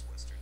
Western